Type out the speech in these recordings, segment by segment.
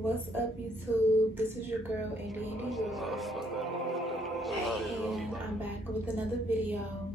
What's up, YouTube? This is your girl, Andy Andy And I'm back with another video.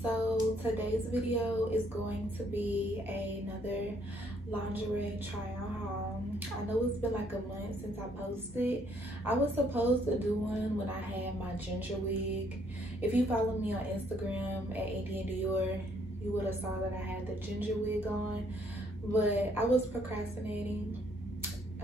So today's video is going to be another lingerie try on haul. I know it's been like a month since I posted. I was supposed to do one when I had my ginger wig. If you follow me on Instagram at Indian Dior, you would have saw that I had the ginger wig on. But I was procrastinating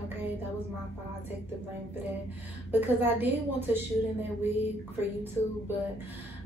okay that was my fault. I take the blame for that. Because i did want to shoot in that wig for youtube but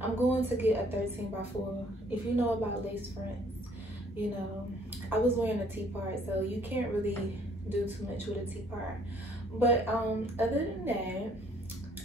i'm going to get a 13 by 4 if you know about lace fronts you know i was wearing a t-part so you can't really do too much with a t-part. But um other than that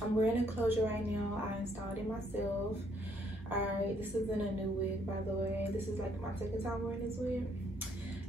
i'm wearing a closure right now. I installed it myself. All right this isn't a new wig by the way. This is like my second time wearing this wig.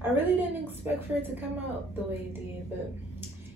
I really didn't expect for it to come out the way it did, but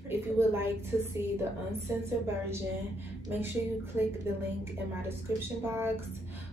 if you would like to see the uncensored version, make sure you click the link in my description box.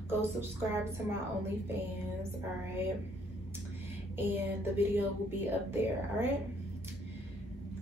Go subscribe to my OnlyFans, all right? And the video will be up there, all right?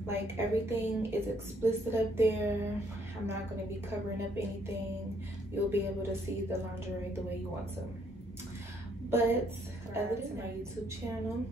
Like everything is explicit up there. I'm not gonna be covering up anything. You'll be able to see the lingerie the way you want to. But other than my YouTube channel,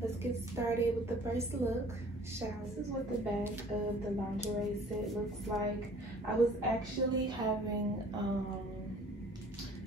let's get started with the first look shall this is what the back of the lingerie set looks like. I was actually having um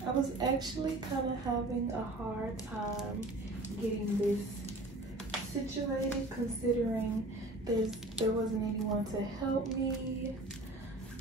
i was actually kind of having a hard time getting this situated considering there's there wasn't anyone to help me.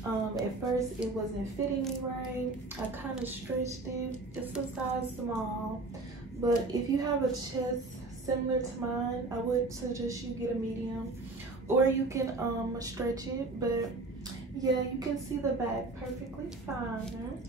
Um at first it wasn't fitting me right. I kind of stretched it. It's a size small but if you have a chest similar to mine i would suggest you get a medium or you can um stretch it but yeah you can see the back perfectly fine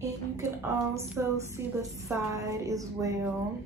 and you can also see the side as well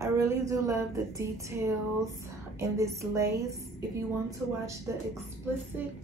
i really do love the details in this lace if you want to watch the explicit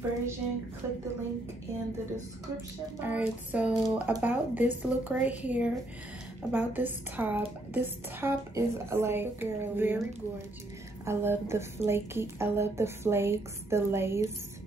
version click the link in the description box. all right so about this look right here about this top. This top is like very gorgeous. I love the flaky, I love the flakes, the lace.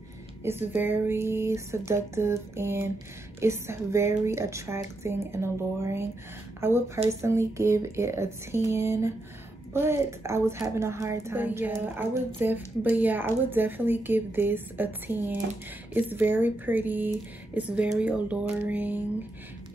It's very seductive and it's very attracting and alluring. I would personally give it a 10 but I was having a hard time. But yeah, I would def but yeah, I would definitely give this a 10. It's very pretty, it's very alluring,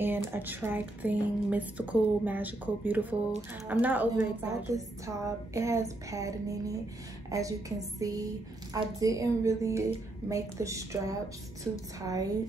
and attracting, mystical, magical, beautiful. I'm not over about this top. It has padding in it, as you can see. I didn't really make the straps too tight,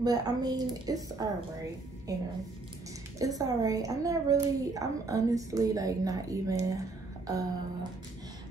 but I mean, it's all right, you know. It's all right. I'm not really, I'm honestly like not even, uh,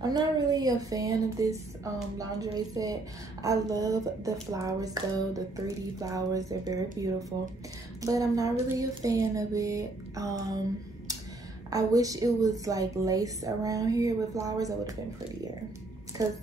I'm not really a fan of this um, lingerie set. I love the flowers though, the 3D flowers, they're very beautiful. But I'm not really a fan of it. Um, I wish it was like lace around here with flowers, that would have been prettier. Cause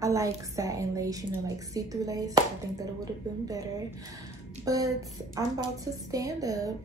I like satin lace, you know, like see-through lace. I think that it would have been better. But I'm about to stand up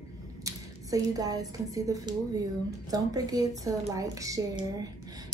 so you guys can see the full view. Don't forget to like, share,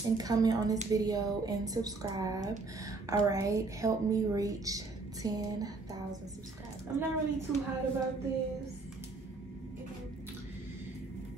and comment on this video and subscribe. All right, help me reach 10,000 subscribers. I'm not really too hot about this.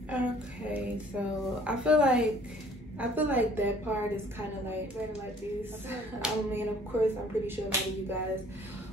Okay, so I feel like I feel like that part is kind of like better like this. Oh, I mean, of course, I'm pretty sure a lot of you guys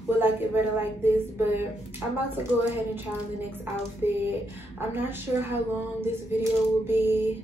would like it better like this but i'm about to go ahead and try on the next outfit i'm not sure how long this video will be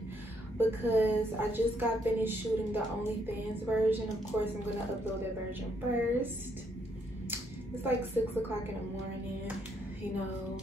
because i just got finished shooting the onlyfans version of course i'm gonna upload that version first it's like six o'clock in the morning you know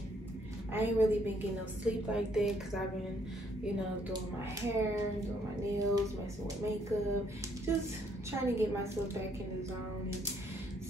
i ain't really been getting no sleep like that because i've been you know doing my hair doing my nails messing with makeup just trying to get myself back in the zone and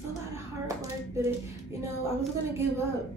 a lot of hard work, but it, you know, I was gonna give up.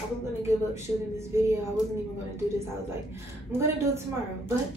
I was gonna give up shooting this video. I wasn't even gonna do this. I was like, I'm gonna do it tomorrow, but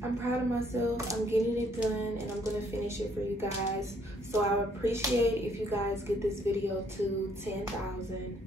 I'm proud of myself. I'm getting it done and I'm gonna finish it for you guys. So I appreciate if you guys get this video to 10,000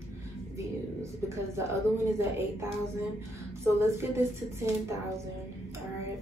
views because the other one is at 8,000. So let's get this to 10,000, all right?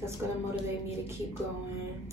That's gonna motivate me to keep going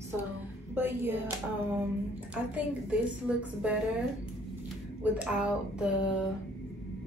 So, but yeah, um, I think this looks better without the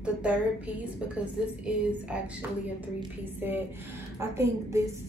the third piece because this is actually a three piece set. I think this,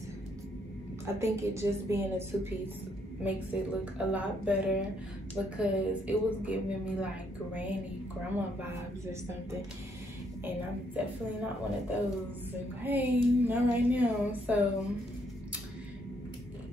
I think it just being a two piece makes it look a lot better because it was giving me like granny grandma vibes or something. And i'm definitely not one of those hey not right now. So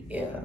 yeah.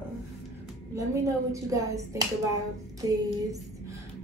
Let me know what you guys think about this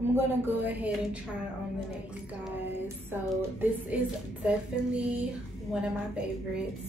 i'm gonna go ahead and try on the next guys. So this is definitely one of my favorites.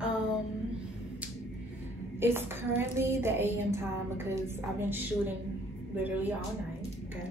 Um it's currently the am time because i've been shooting literally all night okay?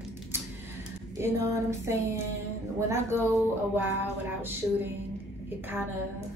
You know what i'm saying? When i go a while without shooting it kind of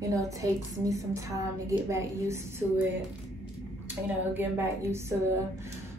you know takes me some time to get back used to it. You know getting back used to the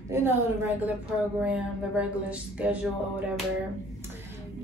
you know the regular program the regular schedule or whatever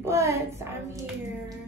but i'm here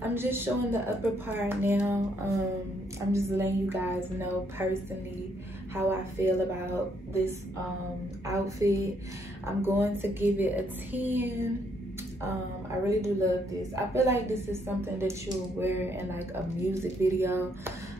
I'm just showing the upper part now. Um, I'm just letting you guys know personally how I feel about this um, outfit. I'm going to give it a 10. Um, I really do love this. I feel like this is something that you'll wear in like a music video.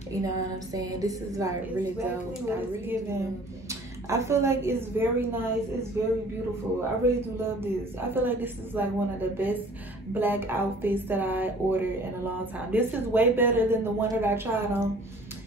You know what I'm saying? This is like really exactly dope. I really giving. I feel like it's very nice. It's very beautiful. I really do love this. I feel like this is like one of the best black outfits that I ordered in a long time. This is way better than the one that I tried on.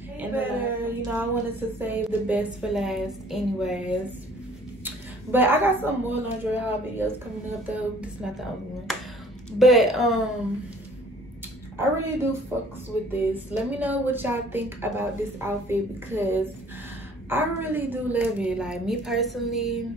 And better, you know, I wanted to save the best for last anyways. But I got some more lingerie haul videos coming up though. This is not the only one. But um I really do fucks with this. Let me know what y'all think about this outfit because I really do love it. Like me personally,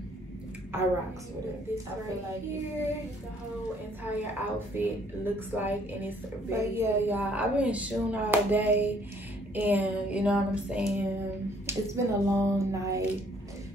I rocks with it. This I right like here, the whole entire outfit looks like, and it's but yeah, y'all. I've been shooting all day, and you know what I'm saying. It's been a long night.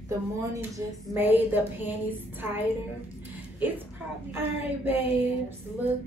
The morning just made the panties tighter. It's probably all right, babes. Look,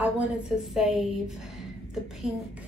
I wanted to save the pink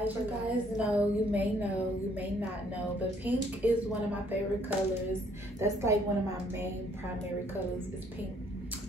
as you guys know, you may know, you may not know, but pink is one of my favorite colors. That's like one of my main primary colors is pink.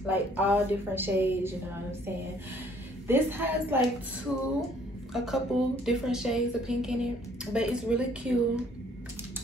Like all different shades, you know what I'm saying? This has like two, a couple different shades of pink in it, but it's really cute.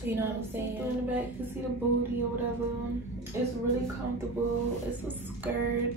You know what I'm saying? In the back to see the booty or whatever. It's really comfortable. It's a skirt.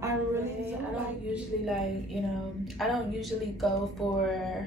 I really, I don't usually like, you know, I don't usually go for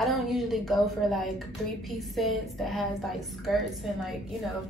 I don't usually go for like three piece sets that has like skirts and like, you know,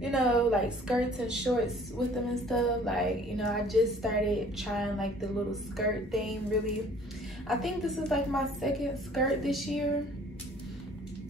you know, like skirts and shorts with them and stuff. Like, you know, I just started trying like the little skirt thing really. I think this is like my second skirt this year.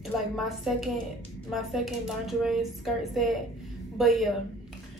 Like my second, my second lingerie skirt set. But yeah,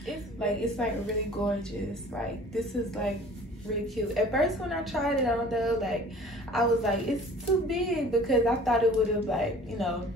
it's like, it's like really gorgeous. Like this is like really cute. At first when I tried it on though, like I was like, it's too big because I thought it would have like, you know,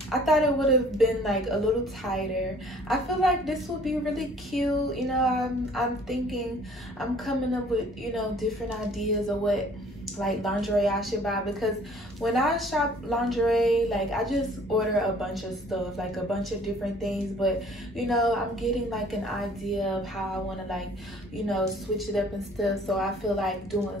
I thought it would have been like a little tighter. I feel like this will be really cute. You know, I'm I'm thinking I'm coming up with, you know, different ideas of what like lingerie I should buy because when I shop lingerie, like I just order a bunch of stuff, like a bunch of different things. But you know, I'm getting like an idea of how I want to like, you know, switch it up and stuff. So I feel like doing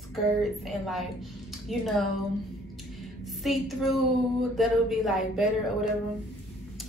skirts and like, you know, see through that'll be like better or whatever.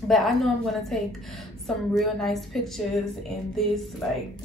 But I know I'm gonna take some real nice pictures in this like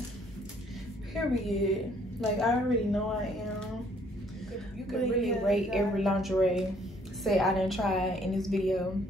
period. Like I already know I am could really rate every lingerie. Say I didn't try in this video.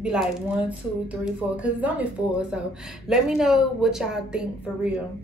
Be like one, two, three, four, cause it's only four. So let me know what y'all think for real.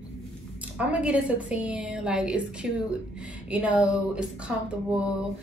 I'm gonna get this a 10. Like it's cute, you know, it's comfortable.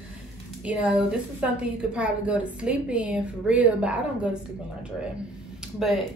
You know, this is something you could probably go to sleep in for real, but I don't go to sleep in lingerie. But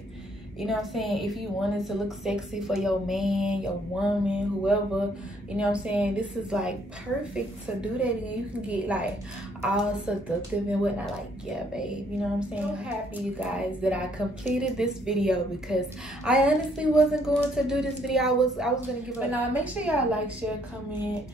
you know what I'm saying? If you wanted to look sexy for your man, your woman, whoever, you know what I'm saying? This is like perfect to do that and you can get like all seductive and whatnot. Like, yeah, babe, you know what I'm saying? I'm so happy you guys that I completed this video because I honestly wasn't going to do this video. I was I was gonna give up. But now make sure y'all like, share, comment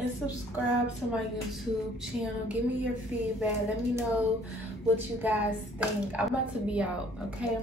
and subscribe to my YouTube channel. Give me your feedback. Let me know what you guys think. I'm about to be out, okay?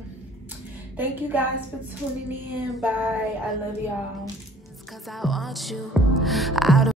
Thank you guys for tuning in. Bye. I love y'all.